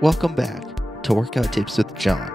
Welcome back to Workout Tips with Jon.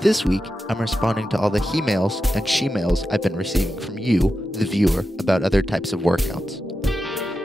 This week, I'm responding to all the he mails and she mails I've been receiving from you, the viewer, about other types of workouts.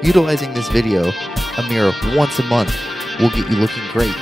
Utilizing this video a mere once a month will get you looking great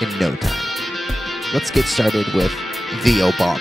in no time. Let's get started with the Obama.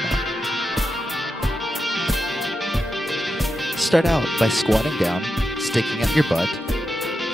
Start out by squatting down, sticking out your butt,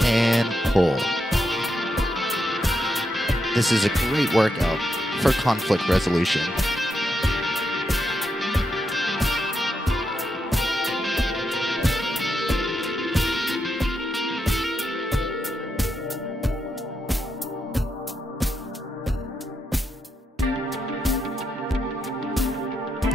and pull. This is a great workout for conflict resolution.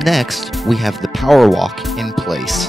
Next, we have the power walk in place.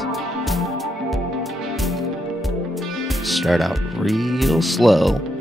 Start out real slow.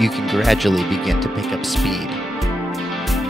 You can gradually begin to pick up speed,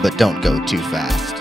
but don't go too fast.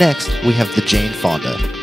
Next, we have the Jane Fonda.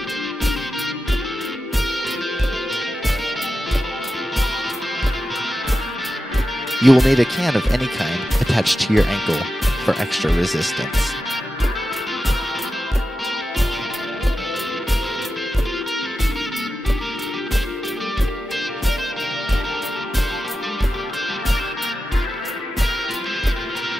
You will need a can of any kind attached to your ankle for extra resistance.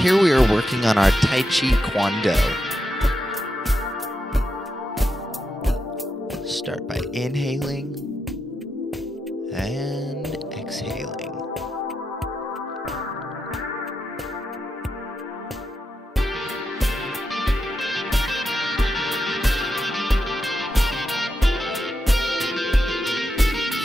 Here we are working on our Tai Chi Kwan Dao. Start by inhaling and exhaling.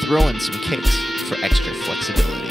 Throw in some kicks for extra flexibility.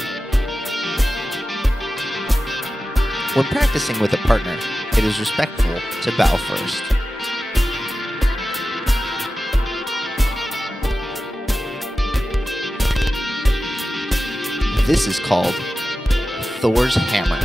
When practicing with a partner, it is respectful to bow first. This is called Thor's Hammer.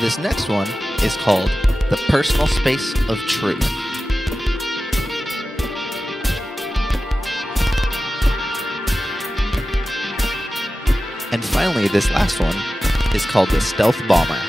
This next one is called the Personal Space of Truth. And finally, this last one is called the Stealth Bomber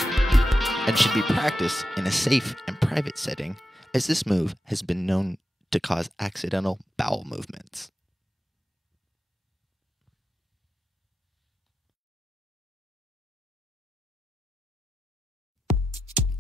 and should be practiced in a safe and private setting, as this move has been known to cause accidental bowel movements.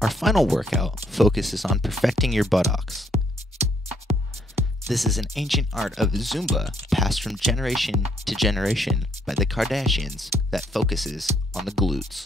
Our final workout focuses on perfecting your buttocks. This is an ancient art of Zumba passed from generation to generation by the Kardashians that focuses on the glutes.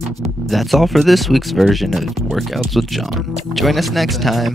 That's all for this week's version of Workouts with Jon. Join us next time.